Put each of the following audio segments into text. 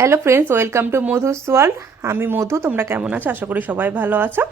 Hello friends welcome to Madhu's world আমি মধু, তোমরা কেমন আছো? আশা করি সবাই ভালো আছো।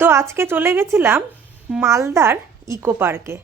তো আজকে চলে গেছিলাম মালদার ইকো পার্কে।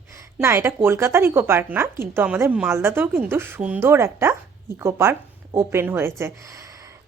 না, এটা কলকাতার ইকো পার্ক না, কিন্তু আমাদের মালদাতেও কিন্তু সুন্দর একটা ইকো পার্ক ওপেন হয়েছে।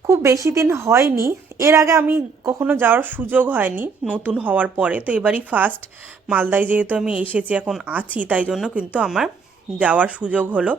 খুব বেশি দিন হয়নি। এর আগে আমি কখনো যাওয়ার সুযোগ হয়নি, নতুন হওয়ার পরে। তো এবারই ফার্স্ট মালদায় যেহেতু আমি এসেছি, এখন আছি, তাই জন্য কিন্তু আমার যাওয়ার সুযোগ হলো।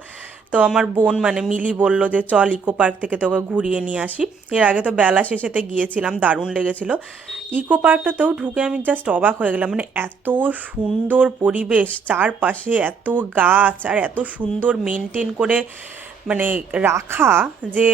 তো আমার বোন মানে মিলি বলল যে, চল ইকো পার্ক থেকে তোকে ঘুরিয়ে নিয়ে আসি। এর আগে তো বেলা শেষেতে গিয়েছিলাম, দারুণ লেগেছিল। ইকো পার্কটাতেও ঢুকে আমি জাস্ট অবাক হয়ে গেলাম মানে এত সুন্দর পরিবেশ, চারপাশে এত গাছ আর এত সুন্দর মেনটেন করে মানে রাখা যে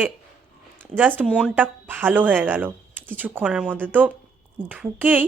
জাস্ট মনটা ভালো হয়ে গেল কিছুক্ষণের মধ্যে। তো ঢুকেই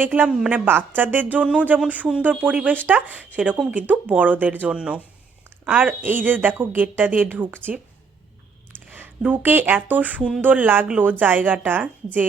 দেখলাম মানে বাচ্চাদের জন্য যেমন সুন্দর পরিবেশটা, সেরকম কিন্তু বড়দের জন্য। আর এই যে দেখো গেটটা দিয়ে ঢুকছি। ঢুকে এত সুন্দর লাগল জায়গাটা যে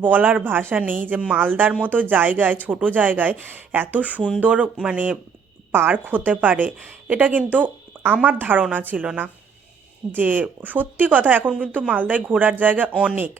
বলার ভাষা নেই, যে মালদার মতো জায়গায়, ছোট জায়গায় এত সুন্দর মানে পার্ক হতে পারে। এটা কিন্তু আমার ধারণা ছিল না। যে সত্যি কথা, এখন কিন্তু মালদায় ঘোরার জায়গা অনেক।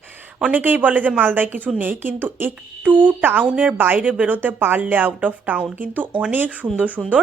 অনেকেই বলে যে মালদায় কিছু নেই, কিন্তু একটু টাউনের বাইরে বেরোতে পারলে আউট অফ টাউন কিন্তু অনেক সুন্দর সুন্দর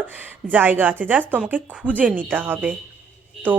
জায়গা আছে জাস্ট তোমাকে খুঁজে নিতে হবে। তো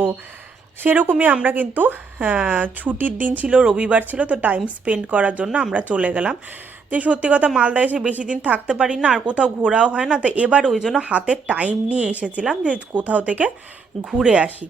সেরকমই আমরা কিন্তু ছুটির দিন ছিল, রবিবার ছিল, তো টাইম স্পেন্ড করার জন্য আমরা চলে গেলাম। যে সত্যি কথা মালদা এসে বেশি দিন থাকতে পারি না, আর কোথাও ঘোরাও হয় না, তো এবার ওই জন্য হাতে টাইম নিয়ে এসেছিলাম যে কোথাও থেকে ঘুরে আসি।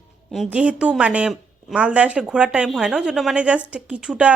যেহেতু মানে মালদায় আসলে ঘোরার টাইম হয় না, ওই জন্য মানে জাস্ট কিছুটা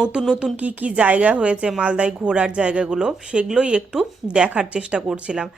নতুন নতুন কি কি জায়গা হয়েছে মালদায় ঘোরার জায়গাগুলো, সেগুলোই একটু দেখার চেষ্টা করছিলাম।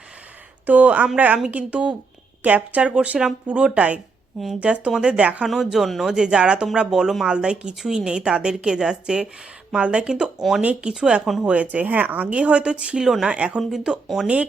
তো আমরা, আমি কিন্তু ক্যাপচার করছিলাম পুরোটাই জাস্ট তোমাদের দেখানোর জন্য যে যারা তোমরা বলো মালদায় কিছুই নেই, তাদেরকে জাস্ট যে মালদায় কিন্তু অনেক কিছু এখন হয়েছে। হ্যাঁ আগে হয়তো ছিল না, এখন কিন্তু অনেক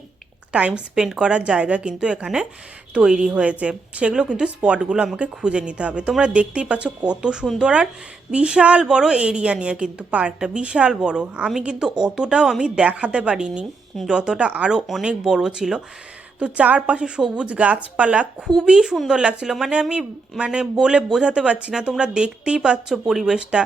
টাইম স্পেন্ড করার জায়গা কিন্তু এখানে তৈরি হয়েছে। সেগুলো কিন্তু স্পটগুলো আমাকে খুঁজে নিতে হবে। তোমরা দেখতেই পাচ্ছ কত সুন্দর আর বিশাল বড় এরিয়া নিয়ে কিন্তু পার্কটা বিশাল বড়। আমি কিন্তু অতটাও আমি দেখাতে পারিনি, যতটা আরও অনেক বড় ছিল। তো চারপাশে সবুজ গাছপালা, খুবই সুন্দর লাগছিল। মানে আমি মানে বলে বোঝাতে পারছি না, তোমরা দেখতেই পাচ্ছ পরিবেশটা।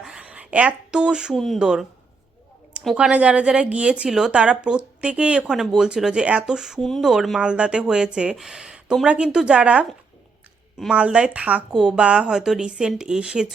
এত সুন্দর। ওখানে যারা যারা গিয়েছিল, তারা প্রত্যেকেই ওখানে বলছিল যে, এত সুন্দর মালদাতে হয়েছে। তোমরা কিন্তু যারা মালদায় থাকো বা হয়তো রিসেন্ট এসেছ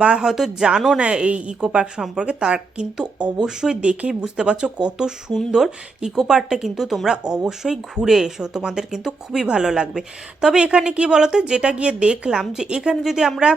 বা হয়তো জানো না এই ইকো পার্ক সম্পর্কে, তার কিন্তু অবশ্যই দেখেই বুঝতে পারছ কত সুন্দর ইকো পার্কটা কিন্তু তোমরা অবশ্যই ঘুরে এসো। তোমাদের কিন্তু খুবই ভালো লাগবে। তবে এখানে কি বলতো, যেটা গিয়ে দেখলাম যে, এখানে যদি আমরা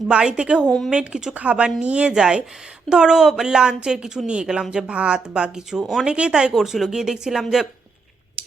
বাড়ি থেকে হোমমেড কিছু খাবার নিয়ে যায়। ধরো লাঞ্চের কিছু নিয়ে গেলাম, যে ভাত বা কিছু। অনেকেই তাই করছিল। গিয়ে দেখছিলাম যে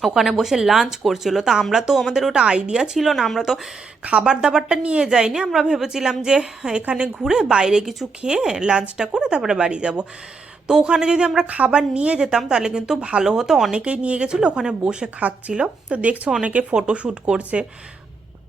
ওখানে বসে লাঞ্চ করছিল। তো আমরা তো আমাদের ওটা আইডিয়া ছিল না। আমরা তো খাবার দাবারটা নিয়ে যাইনি। আমরা ভেবেছিলাম যে এখানে ঘুরে বাইরে কিছু খেয়ে লাঞ্চটা করে তারপরে বাড়ি যাব। তো ওখানে যদি আমরা খাবার নিয়ে যেতাম, তাহলে কিন্তু ভালো হতো। অনেকেই নিয়ে গেছিল, ওখানে বসে খাচ্ছিল। তো দেখছ, অনেকে ফটোশ্যুট করছে।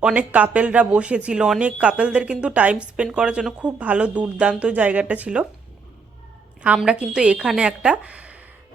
অনেক কাপেলরা বসেছিল, অনেক কাপেলদের কিন্তু টাইম স্পেন্ড করার জন্য খুব ভালো দুর্দান্ত জায়গাটা ছিল। আমরা কিন্তু এখানে একটা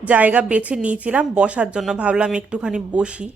জায়গা বেছে নিয়েছিলাম, বসার জন্য। ভাবলাম একটুখানি বসি।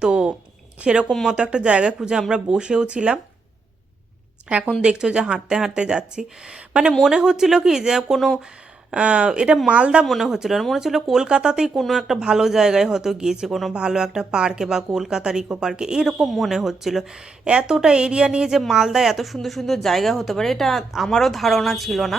তো সেরকম মতো একটা জায়গা খুঁজে আমরা বসেও ছিলাম। এখন দেখছ যে হাঁটতে হাঁটতে যাচ্ছি। মানে মনে হচ্ছিল কি যে কোনো এটা মালদা মনে হচ্ছিল মনে হচ্ছিল কলকাতাতেই কোনো একটা ভালো জায়গায় হয়তো গিয়েছি, কোনো ভালো একটা পার্কে বা কলকাতার ইকো পার্কে, এরকম মনে হচ্ছিল। এতটা এরিয়া নিয়ে যে মালদায় এত সুন্দর সুন্দর জায়গা হতে পারে, এটা আমারও ধারণা ছিল না।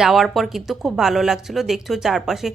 যাওয়ার পর কিন্তু খুব ভালো লাগছিল। দেখছ চারপাশে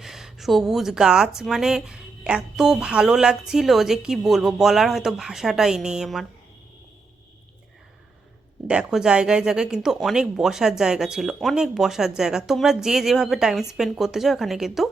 সবুজ গাছ মানে এত ভালো লাগছিল যে কি বলব, বলার হয়তো ভাষাটাই নেই আমার। দেখো জায়গায় জায়গায় কিন্তু অনেক বসার জায়গা ছিল, অনেক বসার জায়গা। তোমরা যে যেভাবে টাইম স্পেন্ড করতে চাও এখানে কিন্তু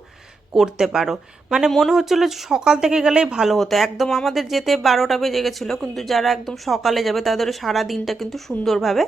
করতে পারো। মানে মনে হচ্ছিল সকাল থেকে গেলেই ভালো হতো। একদম আমাদের যেতে বারোটা বেজে গেছিল, কিন্তু যারা একদম সকালে যাবে তাদের সারা দিনটা কিন্তু সুন্দরভাবে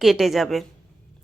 কেটে যাবে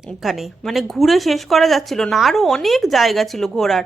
এখানে মানে ঘুরে শেষ করা যাচ্ছিল না আরও অনেক জায়গা ছিল ঘোরার।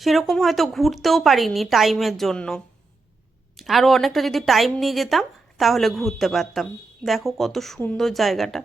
সেরকম হয়তো ঘুরতেও পারিনি টাইমের জন্য। আরও অনেকটা যদি টাইম নিয়ে যেতাম, তাহলে ঘুরতে পারতাম। দেখো কত সুন্দর জায়গাটা।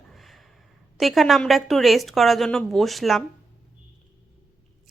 তো এখানে আমরা একটু রেস্ট করার জন্য বসলাম।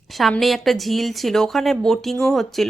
সামনেই একটা ঝিল ছিল, ওখানে বোটিংও হচ্ছিল।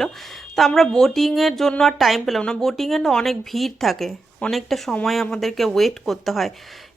তো আমরা বোটিংয়ের জন্য আর টাইম পেলাম না। বোটিংয়ে না অনেক ভিড় থাকে, অনেকটা সময় আমাদেরকে ওয়েট করতে হয়।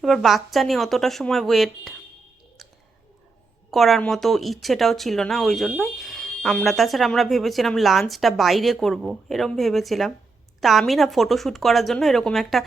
এবার বাচ্চা নিয়ে অতটা সময় ওয়েট করার মতো ইচ্ছেটাও ছিল না, ওই জন্যই। আমরা, তাছাড়া আমরা ভেবেছিলাম লাঞ্চটা বাইরে করব এরকম ভেবেছিলাম। তা আমি না ফটোশ্যুট করার জন্য এরকম একটা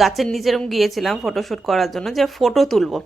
গাছের নিচে এরকম গিয়েছিলাম ফটোশ্যুট করার জন্য যে ফটো তুলবো।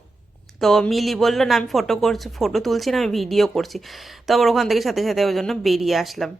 তো মিলি বলল, না, আমি ফটো করছি ফটো তুলছি না, আমি ভিডিও করছি। তারপর ওখান থেকে সাথে সাথে ওই জন্য বেরিয়ে আসলাম।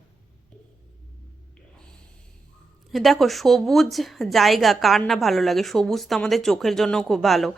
দেখো, সবুজ জায়গা কার না ভালো লাগে? সবুজ তো আমাদের চোখের জন্য খুব ভালো।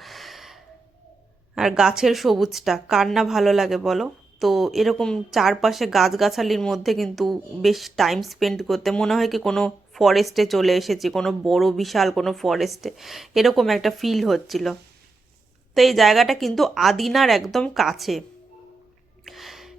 আর গাছের সবুজটা কার না ভালো লাগে বলো? তো এরকম চারপাশে গাছগাছালির মধ্যে কিন্তু বেশ টাইম স্পেন্ড করতে, মনে হয় কি কোনো ফরেস্টে চলে এসেছি, কোনো বড় বিশাল, কোনো ফরেস্টে এরকম একটা ফিল হচ্ছিল। তো এই জায়গাটা কিন্তু আদিনার একদম কাছে।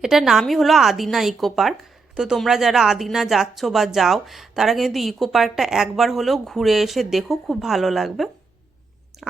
এটা নামই হলো আদিনা ইকো পার্ক তো তোমরা যারা আদিনা যাচ্ছ বা যাও, তারা কিন্তু ইকো পার্কটা একবার হলেও ঘুরে এসে দেখো, খুব ভালো লাগবে।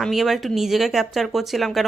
আমি এবার একটু নিজেকে ক্যাপচার করছিলাম, কেন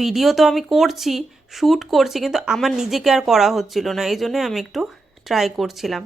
ভিডিও তো আমি করছি শ্যুট করছি, কিন্তু আমার নিজেকে আর করা হচ্ছিল না। এই জন্যই আমি একটু ট্রাই করছিলাম।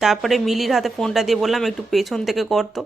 তারপরে মিলির হাতে ফোনটা দিয়ে বললাম, একটু পেছন থেকে করতো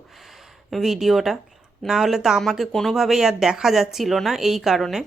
ভিডিওটা। না হলে তো আমাকে কোনোভাবেই আর দেখা যাচ্ছিল না এই কারণে।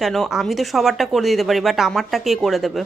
কেন, আমি তো সবারটা করে দিতে পারি বাট আমারটা কে করে দেবে?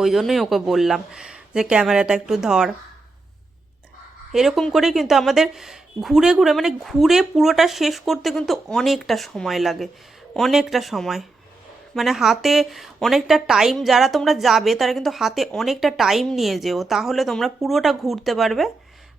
ওই জন্যই ওকে বললাম যে, ক্যামেরাটা একটু ধর। এরকম করে কিন্তু আমাদের ঘুরে ঘুরে মানে ঘুরে পুরোটা শেষ করতে কিন্তু অনেকটা সময় লাগে, অনেকটা সময়। মানে হাতে অনেকটা টাইম যারা তোমরা যাবে, তারা কিন্তু হাতে অনেকটা টাইম নিয়ে যেও, তাহলে তোমরা পুরোটা ঘুরতে পারবে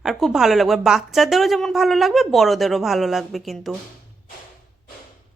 আর খুব ভালো লাগবে। বাচ্চাদেরও যেমন ভালো লাগবে, বড়োদেরও ভালো লাগবে কিন্তু।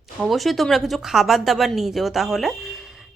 অবশ্যই তোমরা কিছু খাবার দাবার নিয়ে যেও, তাহলে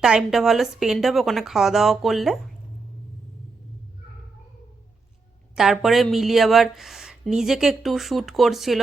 টাইমটা ভালো স্পেন্ড হবে ওখানে খাওয়া দাওয়া করলে। তারপরে মিলি আবার নিজেকে একটু শ্যুট করছিল।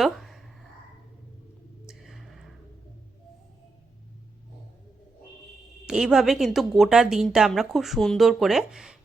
এইভাবে কিন্তু গোটা দিনটা আমরা খুব সুন্দর করে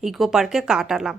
ইকো পার্কে কাটালাম।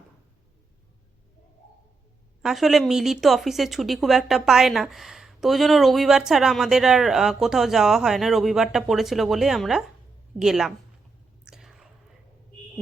আসলে মিলি তো অফিসের ছুটি খুব একটা পায় না, তো ওই জন্য রবিবার ছাড়া আমাদের আর কোথাও যাওয়া হয় না। রবিবারটা পড়েছিল বলেই আমরা গেলাম।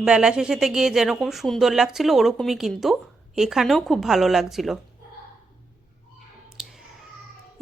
বেলা শেষেতে গিয়ে যেরকম সুন্দর লাগছিল, ওরকমই কিন্তু এখানেও খুব ভালো লাগছিল।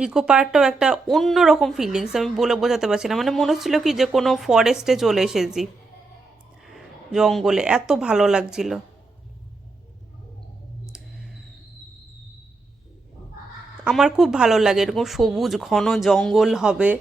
ইকো পার্কটাও একটা অন্য রকম ফিলিংস আমি বলে বোঝাতে পারছি না। মানে মনে হচ্ছিল কি যে কোনো ফরেস্টে চলে এসেছি। জঙ্গলে এত ভালো লাগছিল। আমার খুব ভালো লাগে, এরকম সবুজ ঘন জঙ্গল হবে।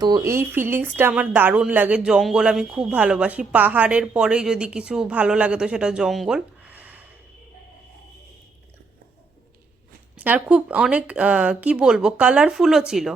তো এই ফিলিংসটা আমার দারুণ লাগে। জঙ্গল আমি খুব ভালোবাসি। পাহাড়ের পরেই যদি কিছু ভালো লাগে তো সেটা জঙ্গল। আর খুব অনেক কি বলব কালারফুলও ছিল।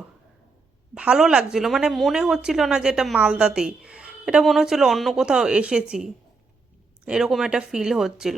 ভালো লাগছিল মানে মনে হচ্ছিল না যে এটা মালদাতেই। এটা মনে হচ্ছিল অন্য কোথাও এসেছি। এরকম একটা ফিল হচ্ছিল।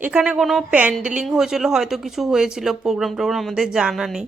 এখানে কোনো প্যান্ডেলিং হয়েছিল, হয়তো কিছু হয়েছিল প্রোগ্রাম টোগ্রাম আমাদের জানা নেই।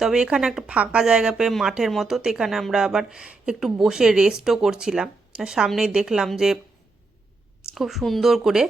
তবে এখানে একটা ফাঁকা জায়গা পেয়ে মাঠের মতো, তো এখানে আমরা আবার একটু বসে রেস্টও করছিলাম। আর সামনেই দেখলাম যে খুব সুন্দর করে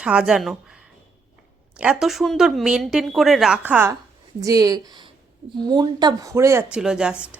সাজানো। এত সুন্দর মেনটেন করে রাখা যে মনটা ভরে যাচ্ছিল জাস্ট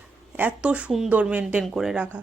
এত সুন্দর মেনটেন করে রাখা।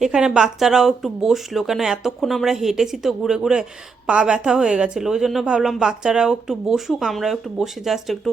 এখানে বাচ্চারাও একটু বসল, কেন এতক্ষণ আমরা হেঁটেছি তো ঘুরে ঘুরে পা ব্যথা হয়ে গেছিল। ওই জন্য ভাবলাম বাচ্চারাও একটু বসুক, আমরাও একটু বসে জাস্ট একটু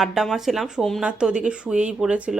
আড্ডা মারছিলাম। সোমনাথ তো ওদিকে শুয়েই পড়েছিল।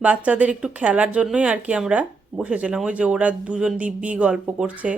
বাচ্চাদের একটু খেলার জন্যই আর কি আমরা বসেছিলাম। ওই যে ওরা দুজন দিব্যি গল্প করছে,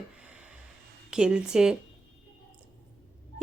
খেলছে।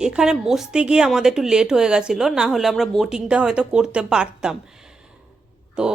এখানে বসতে গিয়ে আমাদের একটু লেট হয়ে গেছিল, না হলে আমরা বোটিংটা হয়তো করতে পারতাম। তো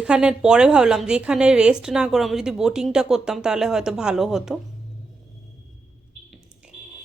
এখানে পরে ভাবলাম যে এখানে রেস্ট না করে আমরা যদি বোটিংটা করতাম তাহলে হয়তো ভালো হতো।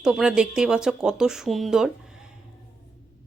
তোমরা দেখতেই পাচ্ছ কত সুন্দর।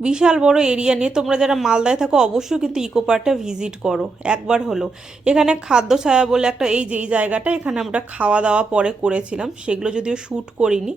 বিশাল বড় এরিয়া নিয়ে তোমরা যারা মালদায় থাকো, অবশ্যই কিন্তু ইকো পার্কটা ভিজিট করো। একবার হলো। এখানে খাদ্য ছায়া বলে একটা এই যেই জায়গাটা, এখানে আমরা খাওয়া দাওয়া পরে করেছিলাম। সেগুলো যদিও শ্যুট করিনি।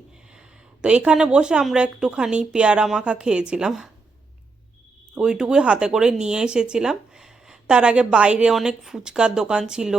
তো এখানে বসে আমরা একটুখানি পেয়ারা মাখা খেয়েছিলাম। ওইটুকুই হাতে করে নিয়ে এসেছিলাম। তার আগে বাইরে অনেক ফুচকার দোকান ছিল,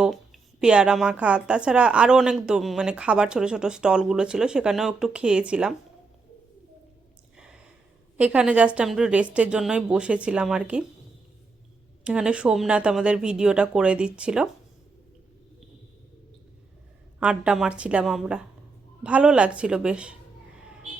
পেয়ারা মাখা। তাছাড়া আরও অনেক মানে খাবার ছোট ছোট স্টলগুলো ছিল, সেখানেও একটু খেয়েছিলাম। এখানে জাস্ট আমি একটু রেস্টের জন্যই বসেছিলাম আর কি। এখানে সোমনাথ আমাদের ভিডিওটা করে দিচ্ছিল। আড্ডা মারছিলাম আমরা। ভালো লাগছিল বেশ।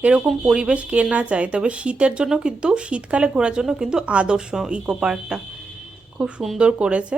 এরকম পরিবেশ কে না চায়, তবে শীতের জন্য কিন্তু, শীতকালে ঘোরার জন্য কিন্তু আদর্শ ইকো পার্কটা। খুব সুন্দর করেছে।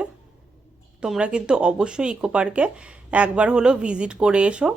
তোমরা কিন্তু অবশ্যই ইকো পার্কে একবার হলেও ভিজিট করে এসো।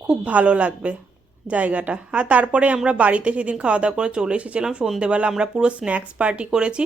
খুব ভালো লাগবে। জায়গাটা। আর তারপরে আমরা বাড়িতে সেদিন খাওয়া দাওয়া করে চলে এসেছিলাম। সন্ধেবেলা আমরা পুরো স্ন্যাক্স পার্টি করেছি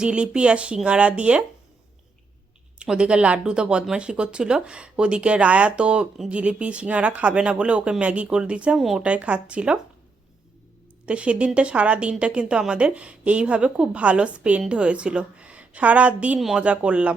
জিলিপি আর সিঙ্গারা দিয়ে। ওদিকে লাড্ডু তো বদমাইশি করছিল, ওদিকে রায়া তো জিলিপি, সিঙ্গারা খাবে না বলে ওকে ম্যাগি করে দিয়েছিলাম ওটাই খাচ্ছিল। তো সেদিনটা, সারা দিনটা কিন্তু আমাদের এইভাবে খুব ভালো স্পেন্ড হয়েছিল। সারা দিন মজা করলাম।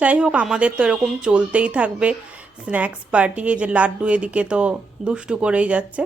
যাই হোক, আমাদের তো এরকম চলতেই থাকবে। স্ন্যাক্স পার্টি, এই যে লাড্ডু এদিকে তো দুষ্টু করেই যাচ্ছে।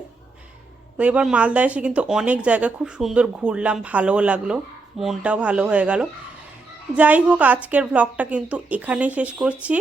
তো এবার মালদা এসে কিন্তু অনেক জায়গা খুব সুন্দর ঘুরলাম, ভালোও লাগল, মনটাও ভালো হয়ে গেল। যাই হোক, আজকের ভ্লগটা কিন্তু এখানেই শেষ করছি।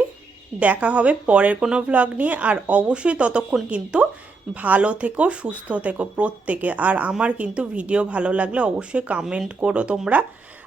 দেখা হবে পরের কোনো ভ্লগ নিয়ে, আর অবশ্যই ততক্ষণ কিন্তু ভালো থেকো, সুস্থ থেকো প্রত্যেকে। আর আমার কিন্তু ভিডিও ভালো লাগলে অবশ্যই কমেন্ট করো তোমরা।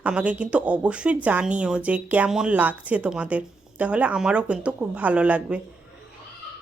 আমাকে কিন্তু অবশ্যই জানিও যে কেমন লাগছে তোমাদের। তাহলে আমারও কিন্তু খুব ভালো লাগবে।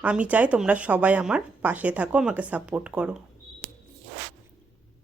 আমি চাই তোমরা সবাই আমার পাশে থাকো আমাকে সাপোর্ট করো।